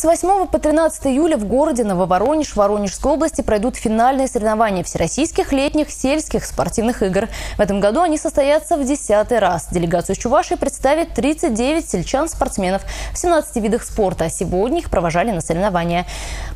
С 8 по 13 июля в городе Нововоронеж Воронежской области пройдут финальные соревнования всероссийских летних сельских спортивных игр. В этом году они состоятся в десятый раз. Делегацию Чувашии представит 39 сельчан-спортсменов в 17 видах спорта. Сегодня их провожали на соревнования.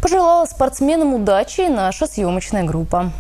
Пожелала спортсменам удачи наша съемочная группа.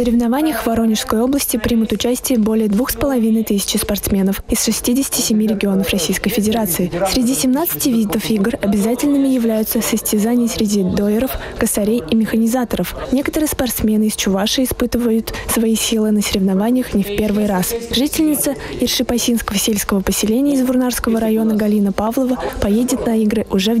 Соревнованиях в Воронежской области примут участие более двух с половиной тысячи спортсменов из 67 регионов Российской Федерации. Среди 17 видов игр обязательными являются состязания среди дойеров, косарей и механизаторов. Некоторые спортсмены из Чуваши испытывают свои силы на соревнованиях не в первый раз. Жительница Иршипасинского сельского поселения из Вурнарского района Галина Павлова поедет на игры уже в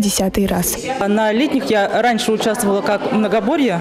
десятый раз. На летних я раньше участвовала как многоборье,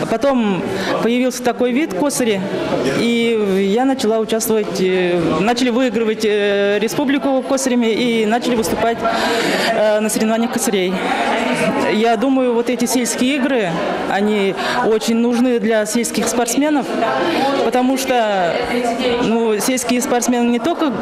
а Потом появился такой вид косари, и я начала участвовать, э, начали выигрывать э, республику косарями и начали выступать э, на соревнованиях косарей. Я думаю, вот эти сельские игры, они очень нужны для сельских спортсменов, потому что ну, сельские спортсмены не только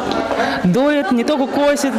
доят, не только косят,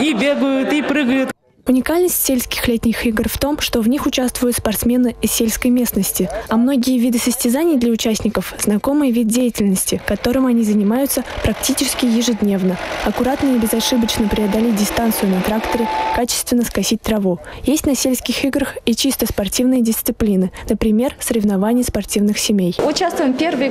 и бегают, и прыгают. Уникальность сельских летних игр в том, что в них участвуют спортсмены из сельской местности, а многие виды состязаний для участников – знакомый вид деятельности, которым они занимаются практически ежедневно. Аккуратно и безошибочно преодолеть дистанцию на тракторе, качественно скосить траву. Есть на сельских играх и чисто спортивные дисциплины, например, соревнования спортивных семей. Участвуем первый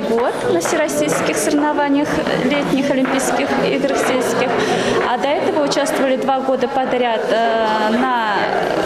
год на всероссийских соревнованиях летних Олимпийских играх сельских, а до этого участвовали два года подряд э, на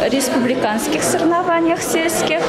республиканских соревнованиях сельских.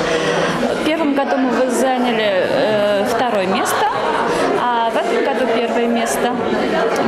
В первом году мы заняли э, второе место, а в этом году первое место.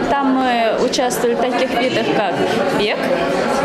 Там мы участвовали в таких видах, как бег,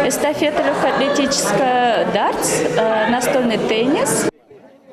эстафета легкоатлетическая, дартс, э, настольный теннис.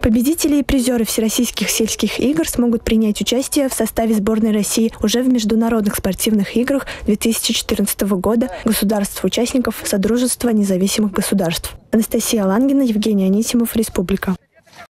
Победители и призеры Всероссийских сельских игр смогут принять участие в составе сборной России уже в международных спортивных играх 2014 года государств-участников Содружества независимых государств. Анастасия Лангина, Евгений Анисимов, Республика.